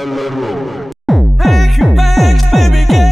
Hello. you thanks, baby.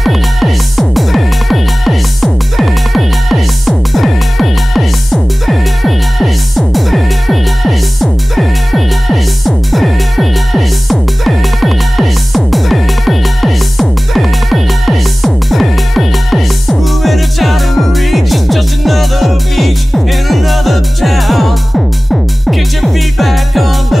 be back on the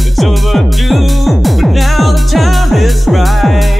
It's overdue, but now the time is right.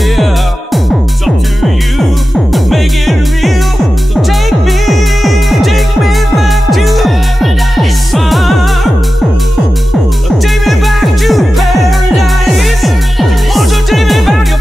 Yeah, it's to you make it real. So take me, take me back to paradise. Uh, take me back to paradise. Won't take me back to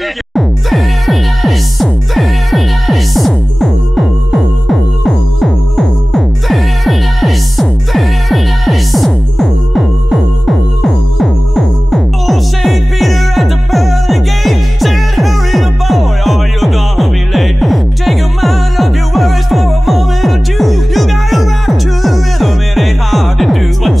paradise?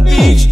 Beach.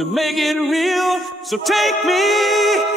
to make it real. So take me,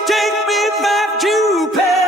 take me back to Paris.